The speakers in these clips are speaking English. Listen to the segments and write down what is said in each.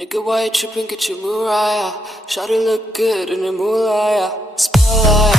Nigga, why you tripping? Get your mood right. Shawty look good in the moonlight. Spotlight,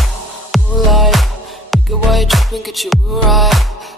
moonlight. Nigga, why you tripping? Get your mood right.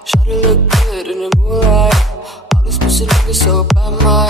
Shawty look good in the moonlight. All these pussy niggas so bad, my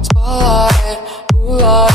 spotlight, moonlight.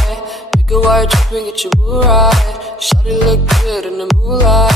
Nigga, why you tripping? Get your mood right. Shawty look good in the moonlight.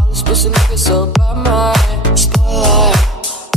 All these pussy niggas so bad, my spotlight,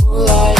moonlight.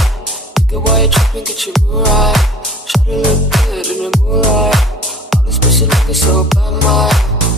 Nigga, why you tripping? Get your mood right. So bad, my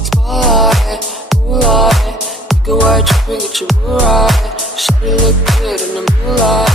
spotlight, moonlight. Why you tripping? Get your mood right. Shawty look good in the moonlight.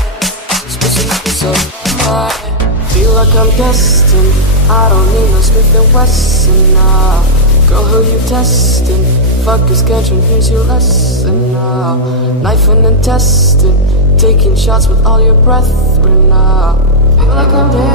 These pussy so my Feel like I'm destined. I don't need no Smith and Wesson. Girl, who you testing? Fuck is schedule, here's your lesson now. Knife and intestine, taking shots with all your brethren now. Feel like I'm dead,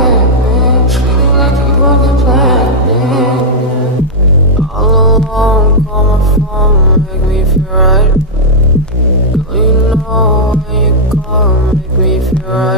All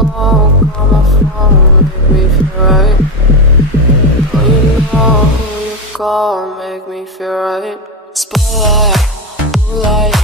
alone, call my phone, make me feel right. Girl, you know who you call, make me feel right. Spotlight, moonlight,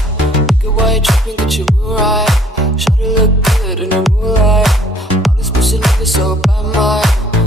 why you tripping? Get your mood right. Shawty look good in the moonlight. All so bad, my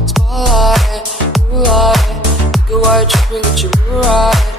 spotlight, moonlight, why you tripping? Get your mood right.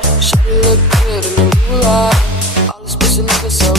Look good in the moonlight. All these pussy so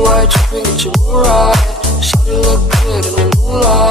You tripping? Get your mood right. Shawty look good in the moonlight.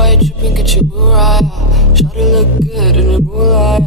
You tripping? Get your mood right. Shawty look good in the moonlight.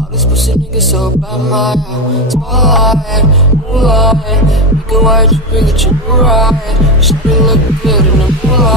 All these pussy niggas so bad, my spotlight, moonlight. Nigga, you tripping? Get your mood right. Shawty look good in the moonlight.